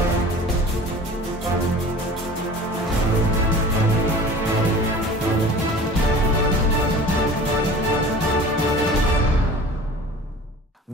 Thank you.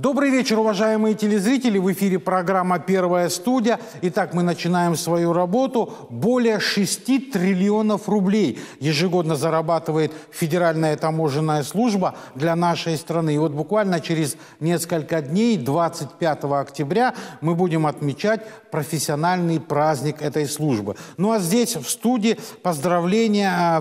Добрый вечер, уважаемые телезрители. В эфире программа «Первая студия». Итак, мы начинаем свою работу. Более 6 триллионов рублей ежегодно зарабатывает Федеральная таможенная служба для нашей страны. И вот буквально через несколько дней, 25 октября, мы будем отмечать профессиональный праздник этой службы. Ну а здесь, в студии, поздравления а,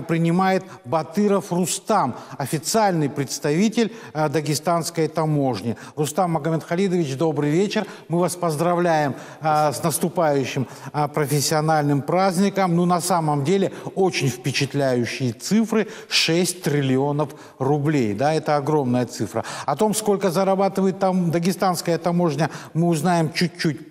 принимает Батыров Рустам, официальный представитель а, дагестанской таможни. Рустам Магомедхалидович, добрый вечер. Мы вас поздравляем а, с наступающим а, профессиональным праздником. Ну, на самом деле, очень впечатляющие цифры. 6 триллионов рублей. Да, это огромная цифра. О том, сколько зарабатывает там дагестанская таможня, мы узнаем чуть-чуть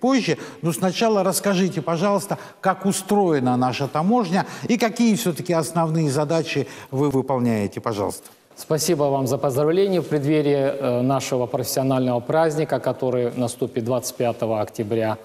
позже. Но сначала расскажите, пожалуйста, как устроена наша таможня и какие все-таки основные задачи вы выполняете, пожалуйста. Спасибо вам за поздравления в преддверии э, нашего профессионального праздника, который наступит 25 октября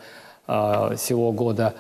э, сего года.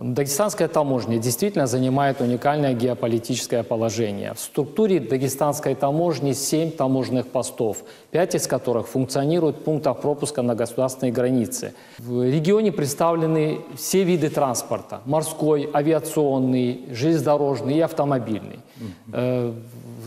Дагестанская таможня действительно занимает уникальное геополитическое положение. В структуре дагестанской таможни 7 таможенных постов, 5 из которых функционируют в пунктах пропуска на государственной границе. В регионе представлены все виды транспорта – морской, авиационный, железнодорожный и автомобильный. Э,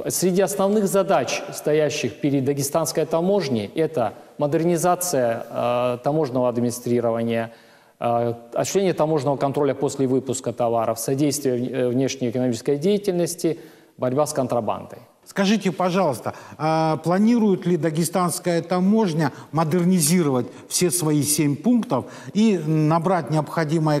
среди основных задач, стоящих перед дагестанской таможней, это модернизация э, таможенного администрирования – осуществление таможенного контроля после выпуска товаров, содействие э, внешнеэкономической деятельности, борьба с контрабандой. Скажите, пожалуйста, а планирует ли дагестанская таможня модернизировать все свои семь пунктов и набрать необходимое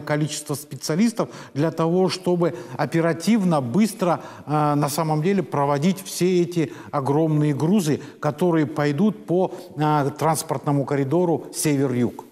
количество специалистов для того, чтобы оперативно, быстро а, на самом деле проводить все эти огромные грузы, которые пойдут по транспортному коридору север-юг?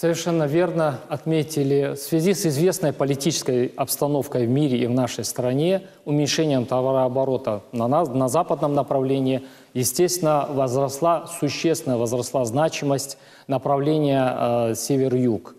Совершенно верно отметили. В связи с известной политической обстановкой в мире и в нашей стране, уменьшением товарооборота на, на, на западном направлении, естественно, возросла, существенно возросла значимость направления э, север-юг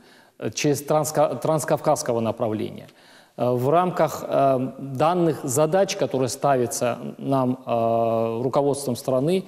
через транска, транскавказского направления. Э, в рамках э, данных задач, которые ставятся нам э, руководством страны,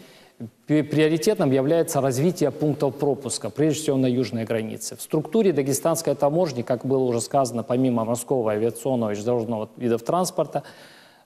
приоритетным является развитие пунктов пропуска, прежде всего на южной границе. В структуре дагестанской таможни, как было уже сказано, помимо морского, авиационного и железнодорожного видов транспорта,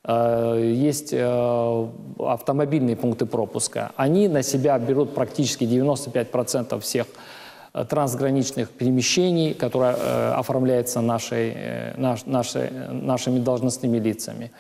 э, есть э, автомобильные пункты пропуска. Они на себя берут практически 95% всех э, трансграничных перемещений, которые оформляются нашей, нашей, нашими должностными лицами.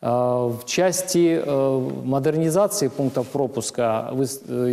А, в части э, модернизации пунктов пропуска, э,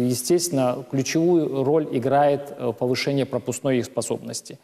естественно, ключевую роль играет э, повышение пропускной их способности.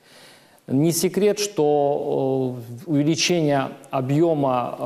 Не секрет, что увеличение объема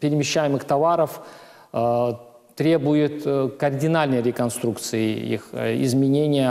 перемещаемых товаров требует кардинальной реконструкции их, изменения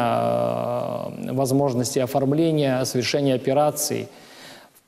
возможности оформления, совершения операций – Э,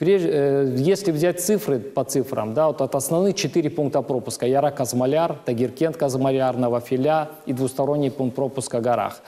если взять цифры по цифрам, да, вот от основных четыре пункта пропуска – Яра-Казмаляр, Тагиркент-Казмаляр, Новофиля и двусторонний пункт пропуска Горах.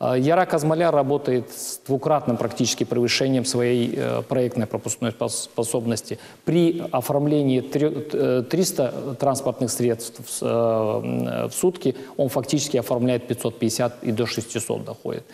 Э, Яра-Казмаляр работает с двукратным практически превышением своей э, проектной пропускной способности. При оформлении 300 транспортных средств в сутки он фактически оформляет 550 и до 600 доходит.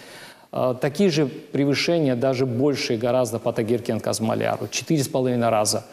А, такие же превышения, даже большие гораздо по Тагиркен-Казмаляру, четыре с половиной раза.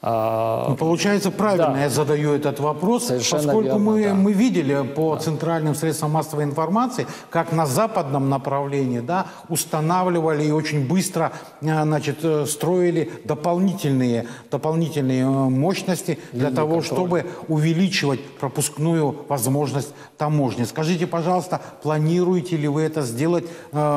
А, ну, получается, правильно да. я задаю этот вопрос, Совершенно поскольку верно, мы, да. мы видели по да. центральным средствам массовой информации, как на западном направлении да, устанавливали и очень быстро а, значит, э, строили дополнительные, дополнительные э, мощности для Линии того, контроля. чтобы увеличивать пропускную возможность таможни. Скажите, пожалуйста, планируете ли вы это сделать э,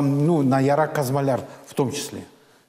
ну, на Ярак-Казмаляр в том числе?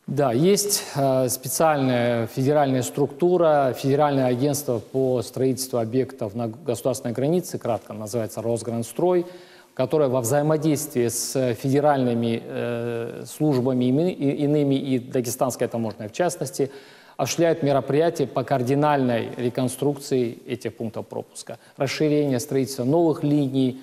Да, есть э, специальная федеральная структура, федеральное агентство по строительству объектов на государственной границе, кратко называется Росгранстрой, которое во взаимодействии с федеральными э, службами и, иными и дагестанской таможенной в частности, осуществляет мероприятия по кардинальной реконструкции этих пунктов пропуска, расширение строительства новых линий,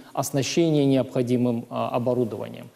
оснащение необходимым э, оборудованием.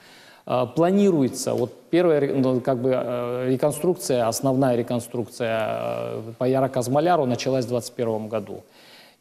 Планируется, вот первая ну, как бы, реконструкция, основная реконструкция по Яро-Казмаляру началась в 2021 году.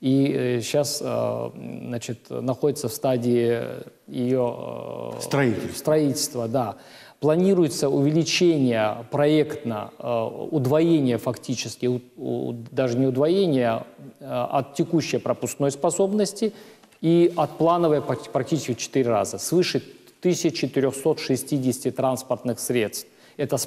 И сейчас значит, находится в стадии ее строительства. строительства да. Планируется увеличение проектно, э, удвоение фактически, даже не удвоение, э, от текущей пропускной способности и от плановой практически в 4 раза, свыше 1460 транспортных средств. Это с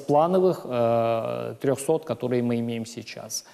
плановых э, 300, которые мы имеем сейчас.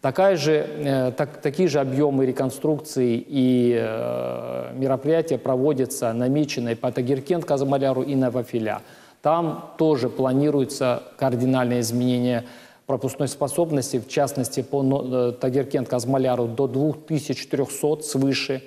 Такая же, э, так, такие же объемы реконструкции и э, мероприятия проводятся намеченные по Тагиркент, Казамаляру и Новофиля. Там тоже планируется кардинальное изменение пропускной способности, в частности, по э, Тагеркент-Казмаляру до 2300 свыше,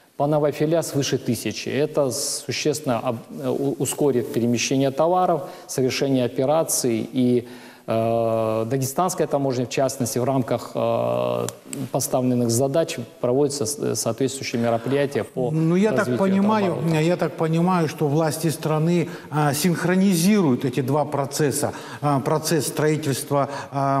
по Новофиля свыше тысячи. Это существенно э, ускорит перемещение товаров, совершение операций и дагестанская таможня, в частности, в рамках э, поставленных задач проводятся соответствующие мероприятия по Ну, я так понимаю, я так понимаю, что власти страны а, синхронизируют эти два процесса. А, процесс строительства а,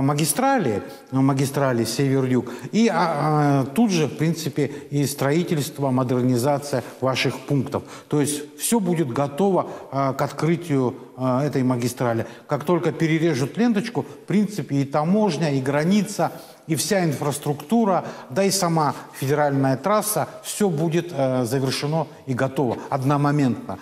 магистрали, магистрали север-юг, и а, а, тут же, в принципе, и строительство, модернизация ваших пунктов. То есть все будет готово а, к открытию этой магистрали. Как только перережут ленточку, в принципе, и таможня, и граница, и вся инфраструктура, да и сама федеральная трасса, все будет э, завершено и готово одномоментно.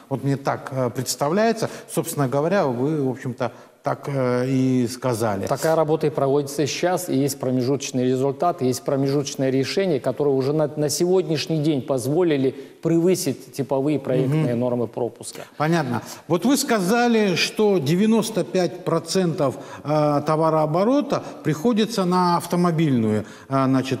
Вот мне так э, представляется. Собственно говоря, вы, в общем-то, так э, и сказали. Такая работа и проводится сейчас, и есть промежуточный результат, есть промежуточное решение, которое уже на, на сегодняшний день позволили превысить типовые проектные угу. нормы пропуска. Понятно. Вот вы сказали, что 95% э, товарооборота приходится на автомобильное э, значит,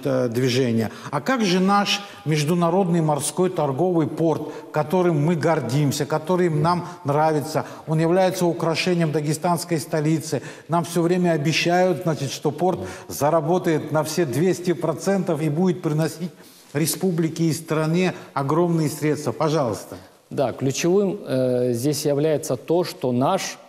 э, движение. А как же наш международный морской торговый порт, которым мы гордимся, который нам нравится? Он является украшением дагестанской столицы. Нам все время обещают, значит, что порт заработает на все 200% и будет приносить республике и стране огромные средства. Пожалуйста. Да, ключевым э, здесь является то, что наш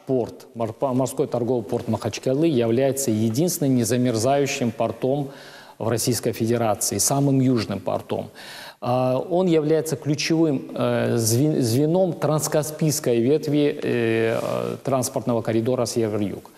порт, морской торговый порт Махачкалы, является единственным незамерзающим портом в Российской Федерации, самым южным портом. Э, он является ключевым э, звеном транскаспийской ветви э, транспортного коридора север-юг.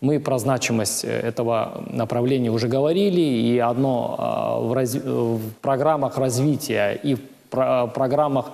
Мы про значимость э, этого направления уже говорили, и одно а, в, раз... в программах развития и в программах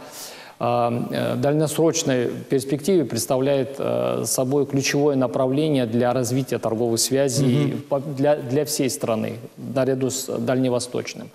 а, э, дальносрочной перспективе представляет э, собой ключевое направление для развития торговой связи угу. для, для всей страны, наряду с дальневосточным.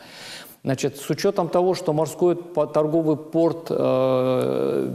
Значит, с учетом того, что морской торговый порт э,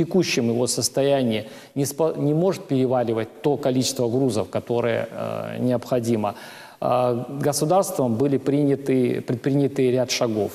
текущем его состоянии не, спо, не может переваливать то количество грузов, которое э, необходимо, э, государством были приняты, предприняты ряд шагов.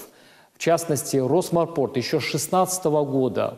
В частности, Росморпорт еще с 2016 года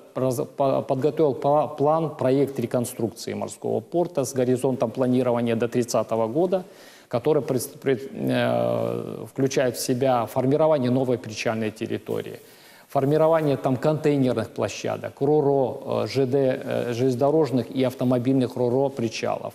подготовил план, проект реконструкции морского порта с горизонтом планирования до 30 года, который пред, пред, э, включает в себя формирование новой причальной территории – формирование там контейнерных площадок, РОРО, э, ЖД, э, железнодорожных и автомобильных РОРО причалов,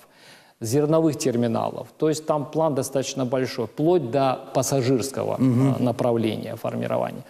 зерновых терминалов. То есть там план достаточно большой, вплоть до пассажирского угу. направления формирования.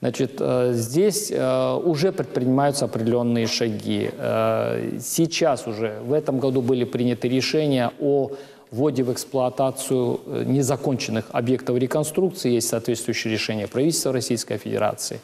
Значит, здесь уже предпринимаются определенные шаги. Сейчас уже, в этом году были приняты решения о вводе в эксплуатацию незаконченных объектов реконструкции. Есть соответствующее решение правительства Российской Федерации.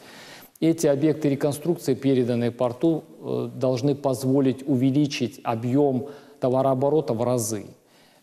Эти объекты реконструкции, переданные порту, э, должны позволить увеличить объем товарооборота в разы.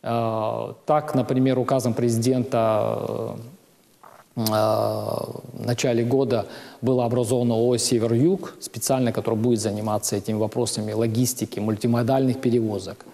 Э, так, например, указом президента в начале года было образовано ООО «Север-Юг», специально, которое будет заниматься этими вопросами логистики, мультимодальных перевозок.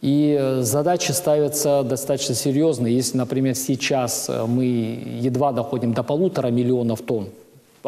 И э, задачи ставятся достаточно серьезные. Если, например, сейчас э, мы едва доходим до полутора миллионов тонн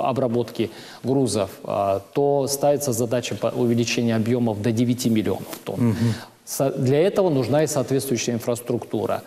обработки грузов, а, то ставится задача по увеличения объемов до 9 миллионов тонн. Угу. Для этого нужна и соответствующая инфраструктура.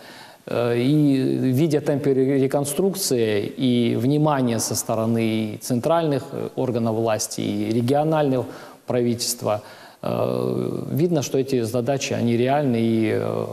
Э, и видя темпы реконструкции и внимание со стороны центральных органов власти и регионального правительства – э, видно, что эти задачи, они реальны и, э,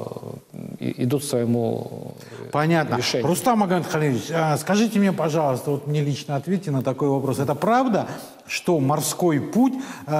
и идут к своему Понятно. решению. Рустам Агамед Халилович, а, скажите мне, пожалуйста, вот мне лично ответьте на такой вопрос. Это правда, что морской путь э,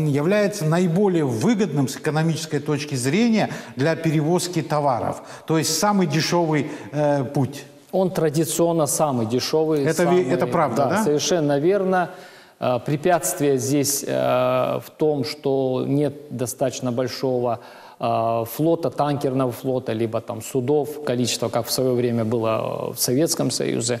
является наиболее выгодным с экономической точки зрения для перевозки товаров? То есть самый дешевый э, путь? Он традиционно самый дешевый. Это, самый, это правда, да? Совершенно верно. Э, препятствие здесь э, в том, что нет достаточно большого э, флота, танкерного флота, либо там судов, количество, как в свое время было в Советском Союзе.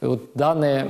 вот данный,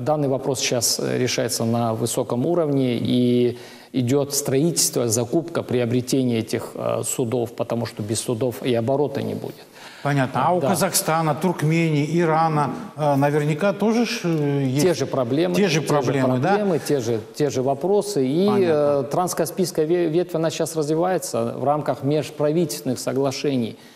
данный вопрос сейчас решается на высоком уровне, и идет строительство, закупка, приобретение этих судов, потому что без судов и оборота не будет. Понятно. А у да. Казахстана, Туркмении, Ирана э, наверняка тоже э, есть... Те же проблемы. Те же проблемы, те же проблемы, да? Те же, те же вопросы. И э, транскаспийская ветвь, она сейчас развивается в рамках межправительственных соглашений.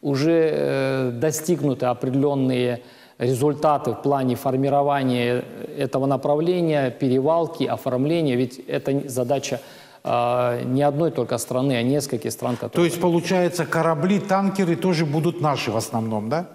Уже достигнуты определенные результаты в плане формирования этого направления, перевалки, оформления. Ведь это задача а, не одной только страны, а нескольких стран. Которые... То есть, получается, корабли, танкеры тоже будут наши в основном, да?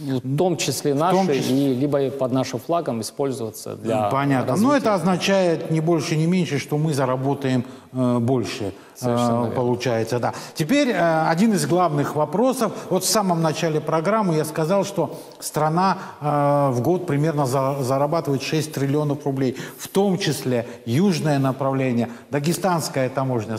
В том числе наши, том числе... и либо под нашим флагом использоваться для Понятно. Развития. Но это означает не больше, не меньше, что мы заработаем больше. Э, получается, да. Теперь э, один из главных вопросов. Вот в самом начале программы я сказал, что страна э, в год примерно за, зарабатывает 6 триллионов рублей, в том числе южное направление, дагестанская таможня.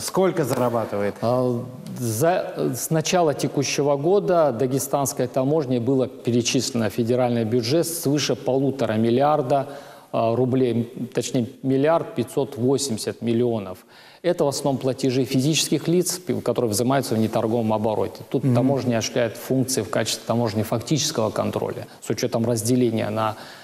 Сколько зарабатывает? А, за, с начала текущего года дагестанской таможне было перечислено в федеральный бюджет свыше полутора миллиарда рублей, точнее миллиард пятьсот восемьдесят миллионов. Это в основном платежи физических лиц, которые взимаются в неторговом обороте. Тут mm-hmm. таможня осуществляет функции в качестве таможни фактического контроля с учетом разделения на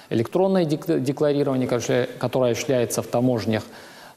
электронное декларирование, которое осуществляется в таможнях,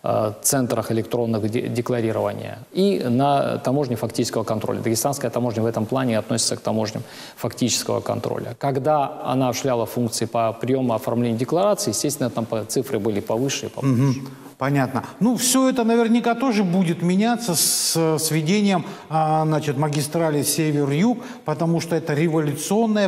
э, центрах электронных декларирования и на таможне фактического контроля. Дагестанская таможня в этом плане относится к таможням фактического контроля. Когда она осуществляла функции по приему оформлению декларации, естественно, там цифры были повыше и повыше. Угу. Понятно. Ну, все это наверняка тоже будет меняться с сведением а, значит, магистрали север-юг, потому что это революционное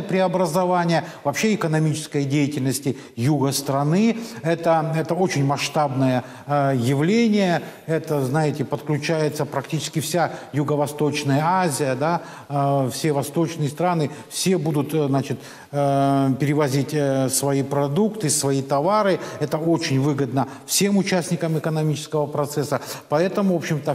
преобразование вообще экономической деятельности юга страны. Это, это очень масштабное а, явление. Это, знаете, подключается практически вся Юго-Восточная Азия, да, а, все восточные страны, все будут, э, значит, Э, перевозить э, свои продукты, свои товары. Это очень выгодно всем участникам экономического процесса. Поэтому, в общем-то,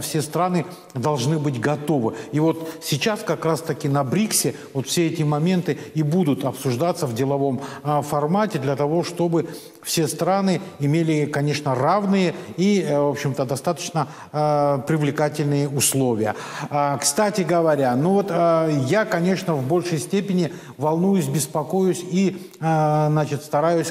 все страны должны быть готовы. И вот сейчас как раз-таки на БРИКСе вот все эти моменты и будут обсуждаться в деловом а, формате для того, чтобы все страны имели, конечно, равные и, э, в общем-то, достаточно э, привлекательные условия. Э, кстати говоря, ну вот э, я, конечно, в большей степени волнуюсь, беспокоюсь и, э, значит, стараюсь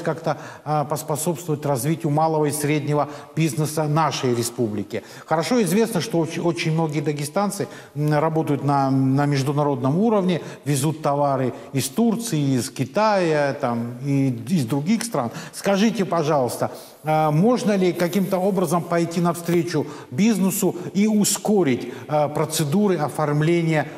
как-то э, поспособствовать развитию малого и среднего бизнеса нашей республики. Хорошо известно, что очень, очень многие дагестанцы работают на, на международном уровне, везут товары из Турции, из Китая там, и из других стран. Скажите, пожалуйста, а, можно ли каким-то образом пойти навстречу бизнесу и ускорить а, процедуры оформления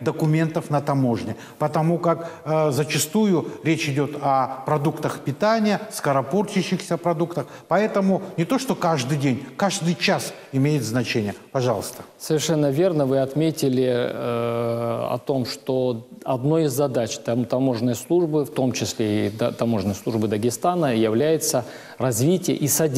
документов на таможне? Потому как а, зачастую речь идет о продуктах питания, скоропортящихся продуктах. Поэтому не то, что каждый день, каждый час имеет значение. Пожалуйста. Совершенно верно. Вы отметили э, о том, что одной из задач там, таможенной службы, в том числе и таможенной службы Дагестана, является развитие и содействие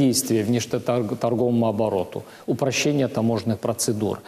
внешнеторговому обороту, упрощение таможенных процедур.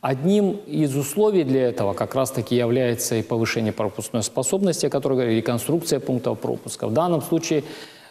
Одним из условий для этого как раз-таки является и повышение пропускной способности, о которой говорили, реконструкция пунктов пропуска. В данном случае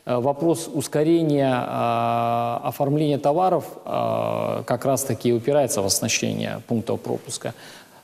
э, вопрос ускорения э, оформления товаров э, как раз-таки упирается в оснащение пунктов пропуска.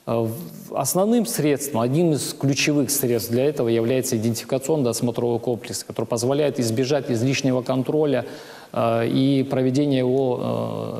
Э, основным средством, одним из ключевых средств для этого является идентификационно-досмотровой комплекс, который позволяет избежать излишнего контроля и проведения его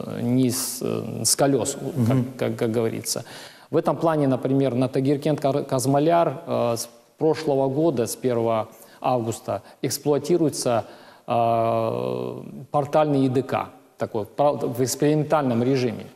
э, не с, с колес, угу. как, как, как говорится. В этом плане, например, на Тагиркент-Казмаляр э, с прошлого года, с 1 августа, эксплуатируется э, портальный ЕДК, такой, в экспериментальном режиме.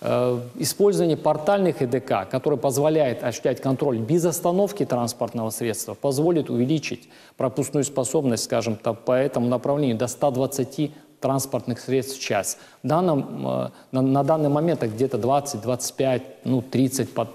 Э, использование портальных ЭДК, который позволяет осуществлять контроль без остановки транспортного средства, позволит увеличить пропускную способность, скажем так, по этому направлению до 120 транспортных средств в час. В данном, э, на, на данный момент это где-то 20, 25, ну 30 под,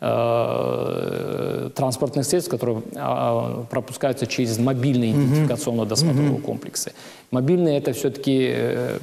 э, транспортных средств, которые э, пропускаются через мобильные идентификационно-досмотровые mm-hmm. комплексы. Мобильные это все-таки э,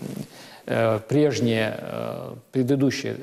прежний, э, предыдущий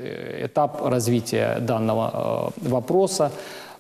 этап развития данного вопроса.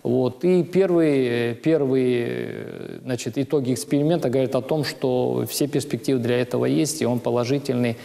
Вот. И первые, первые значит, итоги эксперимента говорят о том, что все перспективы для этого есть, и он положительный.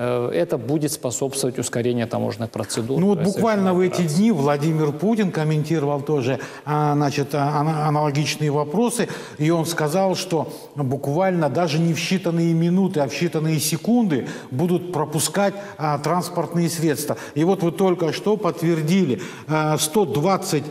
Э, это будет способствовать ускорению таможенных процедур. Ну вот буквально в эти дни Владимир Путин комментировал тоже а, значит, а, аналогичные вопросы, и он сказал, что буквально даже не в считанные минуты, а в считанные секунды будут пропускать а, транспортные средства. И вот вы только что подтвердили 120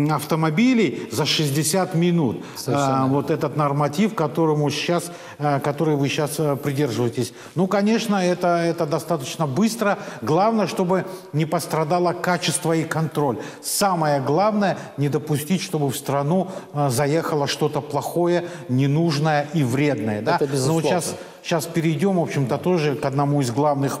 автомобилей за 60 минут. Совершенно. Вот этот норматив, которому сейчас, который вы сейчас придерживаетесь. Ну, конечно, это это достаточно быстро. Главное, чтобы не пострадало качество и контроль. Самое главное, не допустить, чтобы в страну э, заехало что-то плохое, ненужное и вредное. Да? Это безусловно. Но сейчас Сейчас перейдем, в общем-то, тоже к одному из главных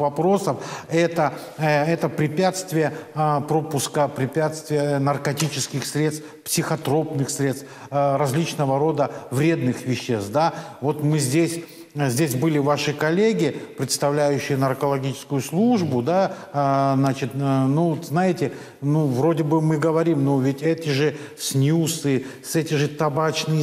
вопросов. Это, э, это препятствие э, пропуска, препятствие наркотических средств, психотропных средств, различного рода вредных веществ. Да? Вот мы здесь Здесь были ваши коллеги, представляющие наркологическую службу, да, а, значит, э, ну, знаете, ну, вроде бы мы говорим, но ведь эти же снюсы, эти же табачные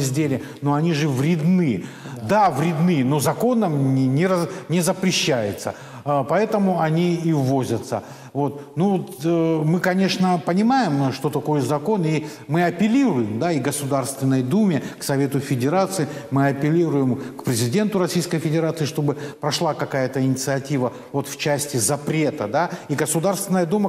изделия, но они же вредны. Да, да вредны, но законом не, не, не запрещается. А, поэтому они и ввозятся. Вот. Ну, э, мы, конечно, понимаем, что такое закон, и мы апеллируем, да, и Государственной Думе, к Совету Федерации, мы апеллируем к президенту Российской Федерации, чтобы прошла какая-то инициатива вот в части запрета, да, и Государственная Дума,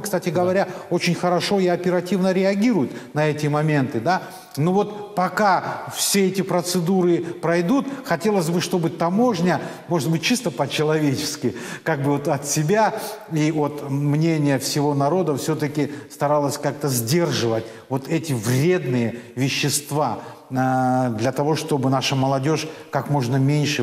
кстати говоря, очень хорошо и оперативно реагирует на эти моменты, да, ну вот пока все эти процедуры пройдут, хотелось бы, чтобы таможня, может быть, чисто по-человечески, как бы вот от себя и от мнения всего народа все-таки старалась как-то сдерживать вот эти вредные вещества а, для того, чтобы наша молодежь как можно меньше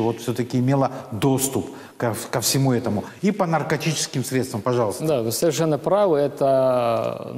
вот все-таки имела доступ ко, ко всему этому. И по наркотическим средствам, пожалуйста. Да, вы совершенно правы. Это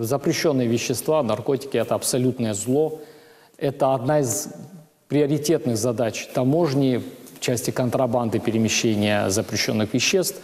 запрещенные вещества, наркотики – это абсолютное зло. Это одна из приоритетных задач таможни в части контрабанды перемещения запрещенных веществ.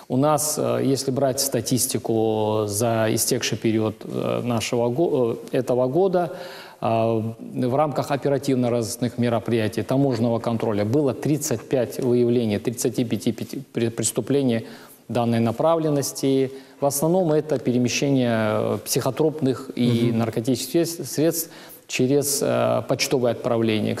У нас, э, если брать статистику за истекший период э, нашего, э, этого года, в рамках оперативно-розыскных мероприятий таможенного контроля было 35 выявлений, 35 преступлений данной направленности. В основном это перемещение психотропных и угу. наркотических средств через почтовое отправление. К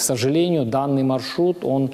сожалению, данный маршрут, он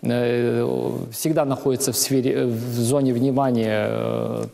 всегда находится в, сфере, в зоне внимания э,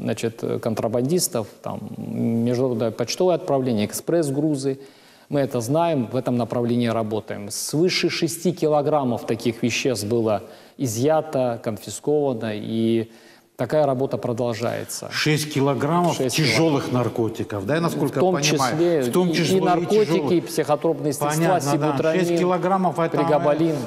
значит, контрабандистов, там, международное почтовое отправление, экспресс-грузы – мы это знаем, в этом направлении работаем. Свыше 6 килограммов таких веществ было изъято, конфисковано, и Такая работа продолжается. 6 килограммов 6 тяжелых килограмм. наркотиков, да, насколько в том я понимаю? Числе, в том числе и, и наркотики, и психотропные средства, Понятно, сибутрамин, да. 6 килограммов это пригабалин,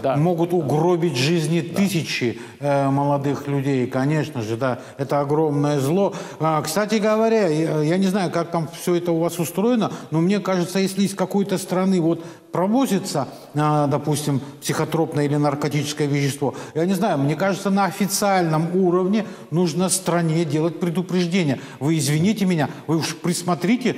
да. могут угробить жизни да. тысячи э, молодых людей, конечно же, да, это огромное зло. А, кстати говоря, я, я не знаю, как там все это у вас устроено, но мне кажется, если из какой-то страны вот провозится, э, допустим, психотропное или наркотическое вещество, я не знаю, мне кажется, на официальном уровне нужно стране делать предупреждение. Вы извините меня, вы уж присмотрите,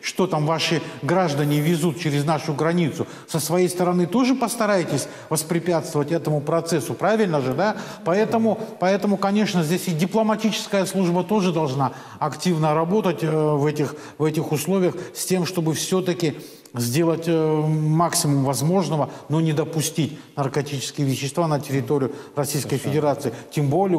что там ваши граждане везут через нашу границу. Со своей стороны тоже постарайтесь воспрепятствовать этому процессу, правильно же, да? Поэтому, поэтому конечно, здесь и дипломатическая служба тоже должна активно работать э, в этих, в этих условиях с тем, чтобы все-таки сделать э, максимум возможного, но не допустить наркотические вещества на территорию Российской Федерации. Тем более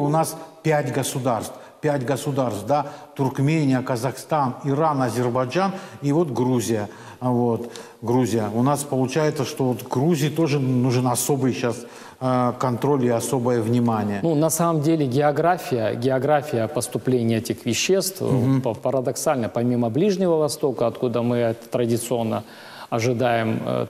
у нас пять государств пять государств, да, Туркмения, Казахстан, Иран, Азербайджан и вот Грузия. Вот, Грузия. У нас получается, что вот Грузии тоже нужен особый сейчас э, контроль и особое внимание. Ну, на самом деле география, география поступления этих веществ, угу. парадоксально, помимо Ближнего Востока, откуда мы это традиционно ожидаем, э,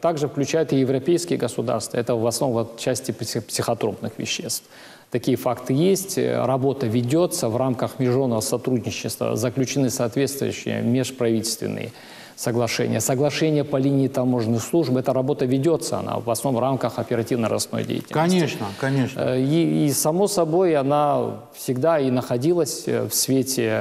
также включает и европейские государства. Это в основном части психотропных веществ. Такие факты есть. Работа ведется в рамках международного сотрудничества. Заключены соответствующие межправительственные соглашения. Соглашение по линии таможенных служб, эта работа ведется, она в основном в рамках оперативно-розыскной деятельности. Конечно, конечно. Э, и, и, само собой, она всегда и находилась в свете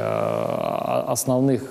э, основных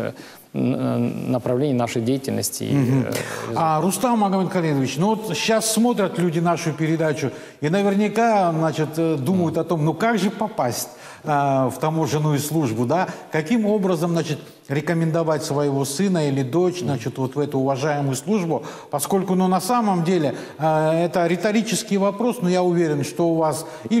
направлений нашей деятельности. Угу. А, Рустам Магомедкалинович, ну вот сейчас смотрят люди нашу передачу и наверняка, значит, э, думают о том, ну как же попасть в таможенную службу, да? Каким образом, значит, рекомендовать своего сына или дочь, значит, вот в эту уважаемую службу, поскольку, ну, на самом деле, э, это риторический вопрос, но я уверен, что у вас и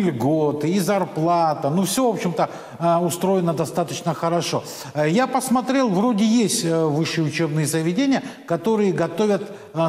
льготы, и зарплата, ну, все, в общем-то, э, устроено достаточно хорошо. Э, я посмотрел, вроде есть э, высшие учебные заведения, которые готовят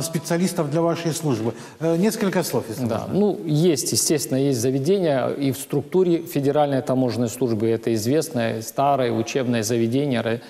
специалистов для вашей службы. Несколько слов, если Да, можно. ну, есть, естественно, есть заведения и в структуре Федеральной таможенной службы, это известное старое учебное заведение,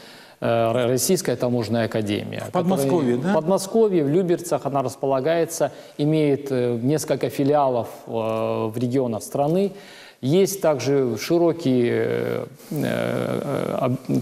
Российская таможенная академия. В Подмосковье, да? В Подмосковье, в Люберцах она располагается, имеет несколько филиалов в регионах страны. Есть также широкий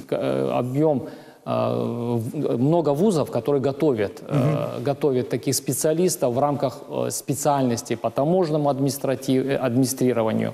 объем много вузов, которые готовят, угу. готовят таких специалистов в рамках специальности по таможенному администрированию,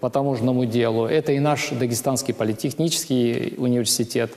по таможенному делу. Это и наш Дагестанский политехнический университет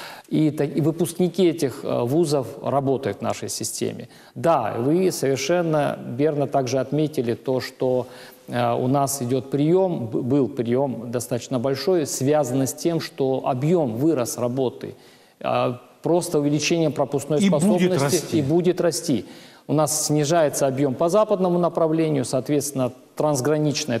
и, и выпускники этих э, вузов работают в нашей системе. Да, вы совершенно верно также отметили то, что э, у нас идет прием, был прием достаточно большой, связанный с тем, что объем вырос работы. Э, просто увеличением пропускной и способности будет расти. и будет расти. У нас снижается объем по западному направлению, соответственно, трансграничное,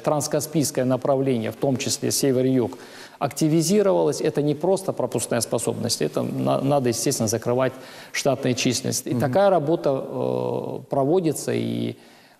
транскаспийское направление, в том числе север-юг, активизировалось. Это не просто пропускная способность, это на, надо, естественно, закрывать штатные численности. И угу. такая работа э, проводится, и э,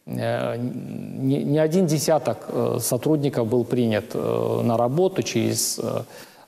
не, не один десяток э, сотрудников был принят э, на работу через...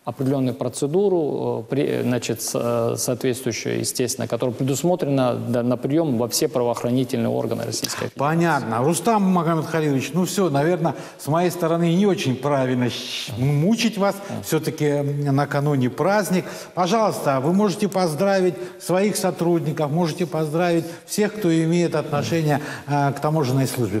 Определенную процедуру, э, значит, э, соответствующую, естественно, которая предусмотрена на прием во все правоохранительные органы Российской Федерации. Понятно. Рустам Магомед Халилович, ну все, наверное, с моей стороны не очень правильно мучить вас. Все-таки накануне праздник. Пожалуйста, вы можете поздравить своих сотрудников, можете поздравить всех, кто имеет отношение э, к таможенной службе.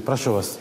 Прошу вас.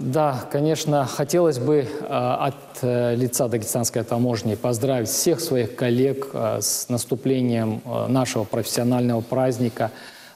Да, конечно, хотелось бы э, от э, лица Дагестанской таможни поздравить всех своих коллег э, с наступлением нашего профессионального праздника,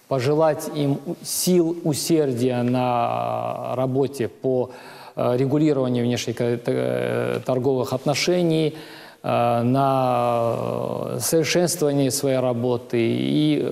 пожелать им сил, усердия на работе по регулированию внешнеторговых отношений, на совершенствование своей работы и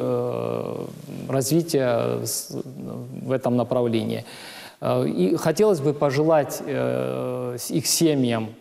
развитие в этом направлении. Э, и хотелось бы пожелать э, их семьям,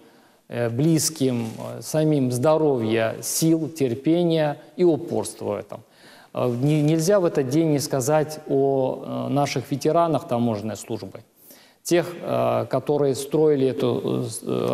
э, близким, самим здоровья, сил, терпения и упорства в этом. Нельзя в этот день не сказать о наших ветеранах таможенной службы. Тех, которые строили эту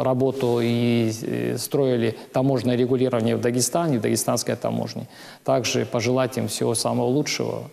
работу и строили таможенное регулирование в Дагестане, в дагестанской таможне. Также пожелать им всего самого лучшего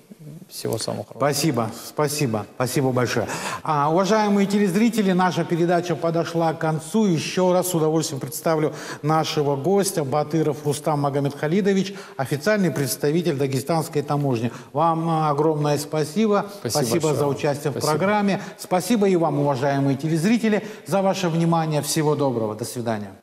всего самого хорошего. Спасибо, спасибо, спасибо большое. А, уважаемые телезрители, наша передача подошла к концу. Еще раз с удовольствием представлю нашего гостя Батыров Рустам Магомедхалидович, официальный представитель Дагестанской таможни. Вам а, огромное спасибо. Спасибо, спасибо за участие спасибо. в программе. Спасибо и вам, уважаемые телезрители, за ваше внимание. Всего доброго. До свидания.